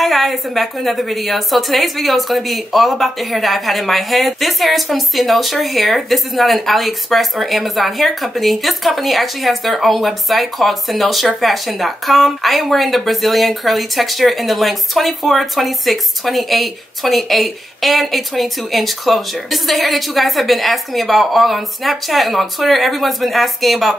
Hi guys, I'm back with another video. So today's video is going to be all about the hair that I've had in my head. This hair is from Cynosure Hair. This is not an AliExpress or Amazon hair company. This company actually has their own website called cynosurefashion.com. I am wearing the Brazilian curly texture in the lengths 24, 26, 28, 28, and a 22 inch closure. This is the hair that you guys have been asking me about all on Snapchat and on Twitter. Everyone's been asking about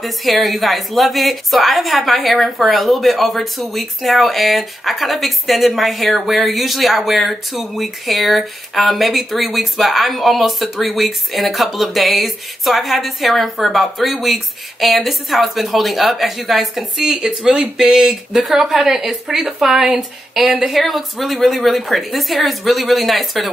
this hair. You guys love it. So I have had my hair in for a little bit over two weeks now and I kind of extended my hair wear. usually I wear two week hair, um, maybe three weeks, but I'm almost to three weeks in a couple of days. So I've had this hair in for about three weeks and this is how it's been holding up. As you guys can see, it's really big. The curl pattern is pretty defined and the hair looks really, really, really pretty. This hair is really, really nice for the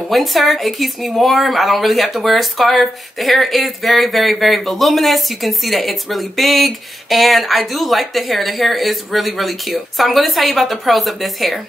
winter. It keeps me warm. I don't really have to wear a scarf. The hair is very, very, very voluminous. You can see that it's really big and I do like the hair. The hair is really, really cute. So I'm going to tell you about the pros of this hair.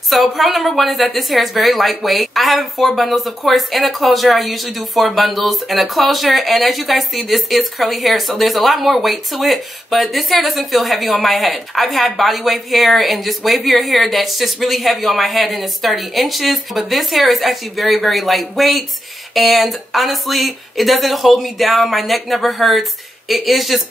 So problem number one is that this hair is very lightweight. I have four bundles, of course, in a closure. I usually do four bundles in a closure. And as you guys see, this is curly hair, so there's a lot more weight to it. But this hair doesn't feel heavy on my head. I've had body wave hair and just wavier hair that's just really heavy on my head and it's 30 inches. But this hair is actually very, very lightweight. And honestly, it doesn't hold me down. My neck never hurts it is just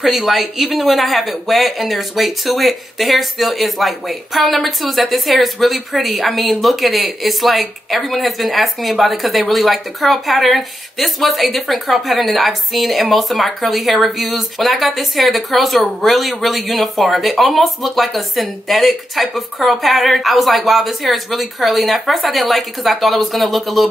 pretty light. Even when I have it wet and there's weight to it, the hair still is lightweight. Problem number two is that this hair is really pretty. I mean, look at it. It's like everyone has been asking me about it because they really like the curl pattern. This was a different curl pattern than I've seen in most of my curly hair reviews. When I got this hair, the curls were really, really uniform. They almost look like a synthetic type of curl pattern. I was like, wow, this hair is really curly. And at first I didn't like it because I thought it was going to look a little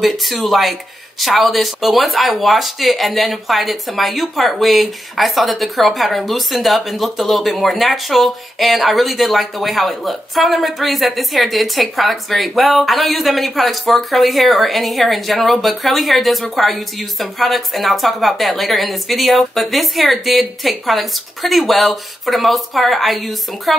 bit too like childish. But once I washed it and then applied it to my U-part wig, I saw that the curl pattern loosened up and looked a little bit more natural. And I really did like the way how it looked. Problem number three is that this hair did take products very well. I don't use that many products for curly hair or any hair in general, but curly hair does require you to use some products and I'll talk about that later in this video. But this hair did take products pretty well. For the most part, I used some curl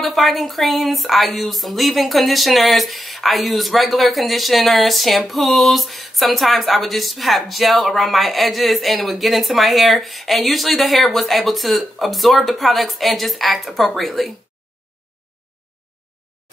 defining creams. I used some leave-in conditioners. I use regular conditioners, shampoos. Sometimes I would just have gel around my edges and it would get into my hair. And usually the hair was able to absorb the products and just act appropriately.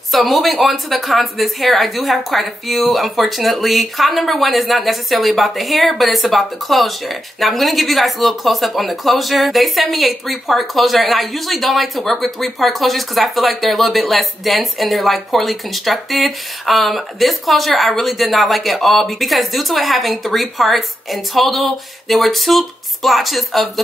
So moving on to the cons of this hair, I do have quite a few, unfortunately. Con number one is not necessarily about the hair, but it's about the closure. Now, I'm going to give you guys a little close-up on the closure. They sent me a three-part closure, and I usually don't like to work with three-part closures because I feel like they're a little bit less dense and they're like poorly constructed. Um, this closure, I really did not like at all because due to it having three parts in total, there were two splotches of the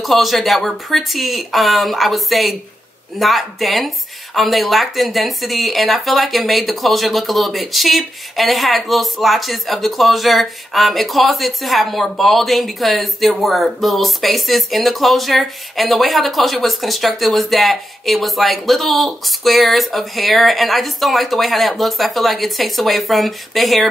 closure that were pretty, um, I would say, not dense. Um, they lacked in density and I feel like it made the closure look a little bit cheap and it had little splotches of the closure. Um, it caused it to have more balding because there were little spaces in the closure and the way how the closure was constructed was that it was like little squares of hair and I just don't like the way how that looks. I feel like it takes away from the hair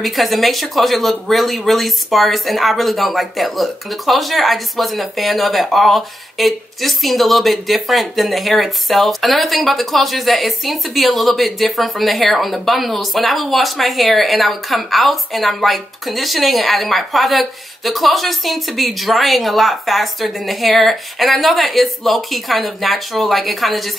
because it makes your closure look really, really sparse and I really don't like that look. The closure I just wasn't a fan of at all. It just seemed a little bit different than the hair itself. Another thing about the closure is that it seems to be a little bit different from the hair on the bundles. When I would wash my hair and I would come out and I'm like conditioning and adding my product, the closure seemed to be drying a lot faster than the hair. And I know that it's low-key kind of natural, like it kind of just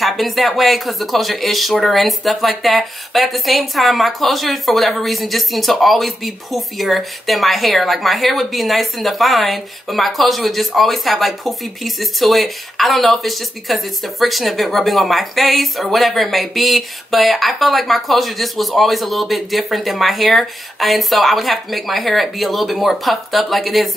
happens that way because the closure is shorter and stuff like that. But at the same time, my closure, for whatever reason, just seemed to always be poofier than my hair. Like my hair would be nice and defined, but my closure would just always have like poofy pieces to it. I don't know if it's just because it's the friction of it rubbing on my face or whatever it may be, but I felt like my closure just was always a little bit different than my hair. And so I would have to make my hair be a little bit more puffed up like it is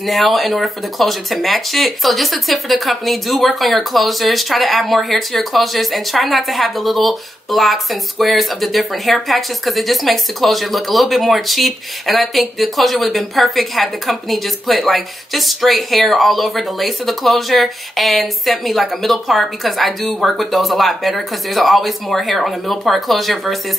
now in order for the closure to match it. So just a tip for the company, do work on your closures. Try to add more hair to your closures and try not to have the little blocks and squares of the different hair patches because it just makes the closure look a little bit more cheap. And I think the closure would have been perfect had the company just put like just straight hair all over the lace of the closure and sent me like a middle part because I do work with those a lot better because there's always more hair on the middle part closure versus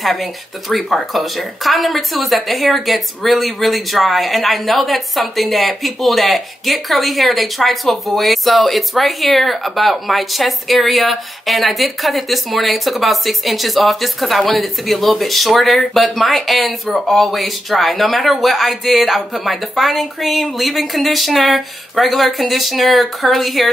having the three part closure. Con number two is that the hair gets really, really dry. And I know that's something that people that get curly hair they try to avoid. So it's right here about my chest area and I did cut it this morning. It took about six inches off just because I wanted it to be a little bit shorter. But my ends were always dry. No matter what I did, I would put my defining cream, leave-in conditioner, regular conditioner, curly hair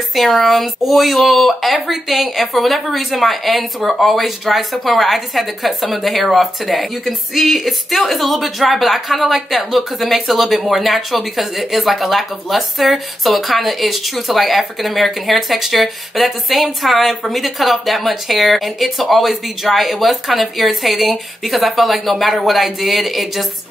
serums, oil, everything. And for whatever reason, my ends were always dry to the point where I just had to cut some of the hair off today. You can see it still is a little bit dry, but I kind of like that look because it makes it a little bit more natural because it is like a lack of luster. So it kind of is true to like African American hair texture. But at the same time, for me to cut off that much hair and it to always be dry, it was kind of irritating because I felt like no matter what I did, it just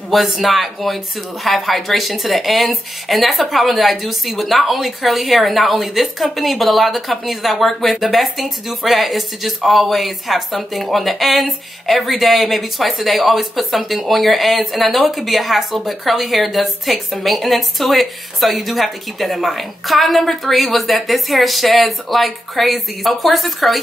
was not going to have hydration to the ends. And that's a problem that I do see with not only curly hair and not only this company, but a lot of the companies that I work with. The best thing to do for that is to just always have something on the ends every day, maybe twice a day, always put something on your ends. And I know it could be a hassle, but curly hair does take some maintenance to it. So you do have to keep that in mind. Con number three was that this hair sheds like crazy. Of course, it's curly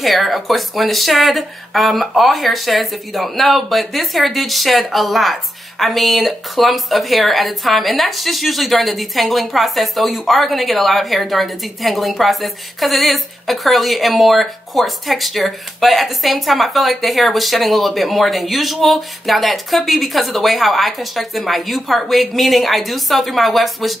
hair. Of course, it's going to shed. Um, all hair sheds if you don't know, but this hair did shed a lot. I mean clumps of hair at a time and that's just usually during the detangling process so you are going to get a lot of hair during the detangling process because it is a curly and more coarse texture. But at the same time I felt like the hair was shedding a little bit more than usual. Now that could be because of the way how I constructed my U-part wig meaning I do sew through my wefts which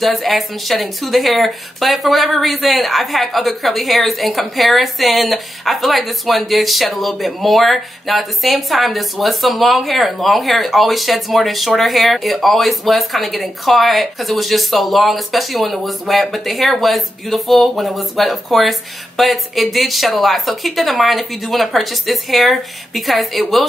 does add some shedding to the hair. But for whatever reason I've had other curly hairs in comparison. I feel like this one did shed a little bit more now at the same time this was some long hair and long hair always sheds more than shorter hair. It always was kind of getting caught because it was just so long, especially when it was wet. But the hair was beautiful when it was wet, of course. But it did shed a lot. So keep that in mind if you do want to purchase this hair because it will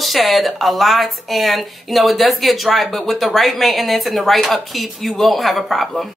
shed a lot. And, you know, it does get dry. But with the right maintenance and the right upkeep, you won't have a problem.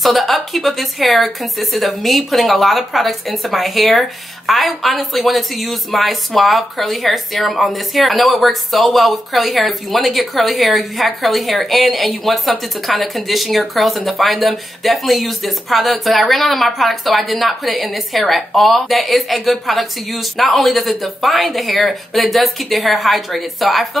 So the upkeep of this hair consisted of me putting a lot of products into my hair. I honestly wanted to use my Suave Curly Hair Serum on this hair. I know it works so well with curly hair. If you want to get curly hair, you had curly hair in and you want something to kind of condition your curls and define them, definitely use this product. But I ran out of my product so I did not put it in this hair at all. That is a good product to use. Not only does it define the hair, but it does keep the hair hydrated. So I feel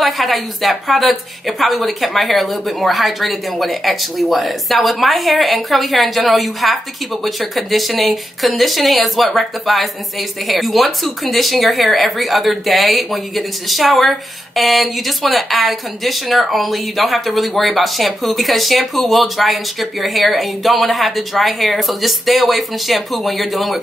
like had I used that product, it probably would have kept my hair a little bit more hydrated than what it actually was. Now with my hair and curly hair in general, you have to keep up with your conditioning. Conditioning is what rectifies and saves the hair. You want to condition your hair every other day when you get into the shower and you just want to add conditioner only. You don't have to really worry about shampoo because shampoo will dry and strip your hair and you don't want to have the dry hair. So just stay away from shampoo when you're dealing with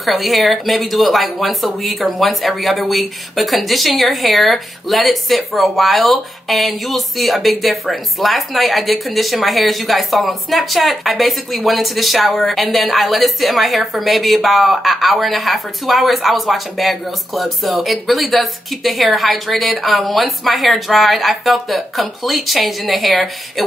curly hair. Maybe do it like once a week or once every other week. But condition your hair, let it sit for a while and you will see a big difference. Last night I did condition my hair as you guys saw on Snapchat. I basically went into the shower and then I let it sit in my hair for maybe about an hour and a half or two hours. I was watching Bad Girls Club. So it really does keep the hair hydrated. Um, once my hair dried, I felt the complete change in the hair. It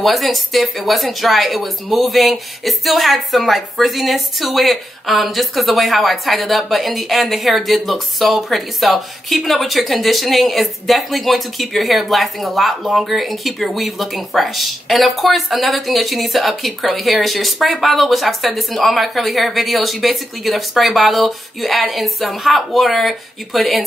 wasn't stiff, it wasn't dry, it was moving. It still had some like frizziness to it, um, just because the way how I tied it up. But in the end, the hair did look so pretty. So keeping up with your conditioning is definitely going to keep your hair lasting a lot longer and keep your weave looking fresh. And of course, another thing that you need to upkeep curly hair is your spray bottle, which I've said this in all my curly hair videos. You basically get a spray bottle, you add in some hot water, you put in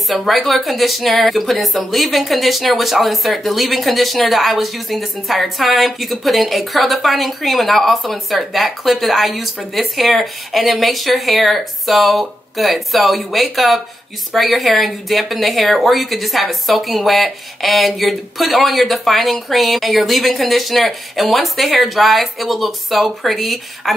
some regular conditioner, you can put in some leave-in conditioner, which I'll insert the leave-in conditioner that I was using this entire time. You can put in a curl defining cream and I'll also insert that clip that I use for this hair and it makes your hair so good. So you wake up, you spray your hair and you dampen the hair or you could just have it soaking wet and you put on your defining cream and your leave-in conditioner and once the hair dries, it will look so pretty. I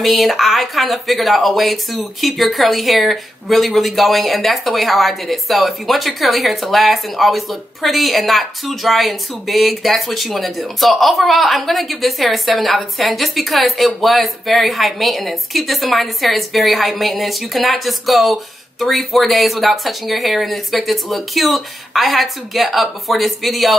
mean, I kind of figured out a way to keep your curly hair really, really going and that's the way how I did it. So if you want your curly hair to last and always look pretty and not too dry and too big, that's what you want to do. So overall, I'm going to give this hair a 7 out of 10 just because it was very high maintenance. Keep this in mind, this hair is very high maintenance. You cannot just go three, four days without touching your hair and expect it to look cute. I had to get up before this video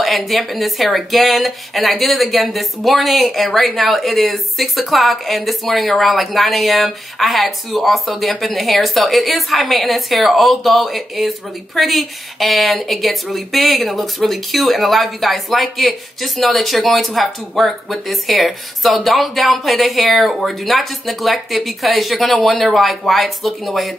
and dampen this hair again. And I did it again this morning. And right now it is 6 o'clock. And this morning around like 9 a.m. I had to also dampen the hair. So it is high maintenance hair, although it is really pretty. And it gets really big and it looks really cute. And a lot of you guys like it. Just know that you're going to have to work with this hair. So don't downplay the hair or do not just neglect it because you're going to wonder like why it's looking the way it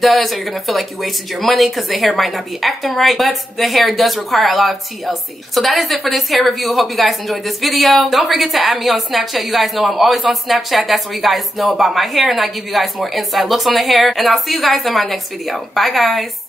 does. Or you're going to feel like you wasted your money because the hair might not be acting right, but the hair does require a lot of TLC. So that is it for this hair review. Hope you guys enjoyed this video. Don't forget to add me on Snapchat. You guys know I'm always on Snapchat. That's where you guys know about my hair and I give you guys more inside looks on the hair. And I'll see you guys in my next video. Bye guys.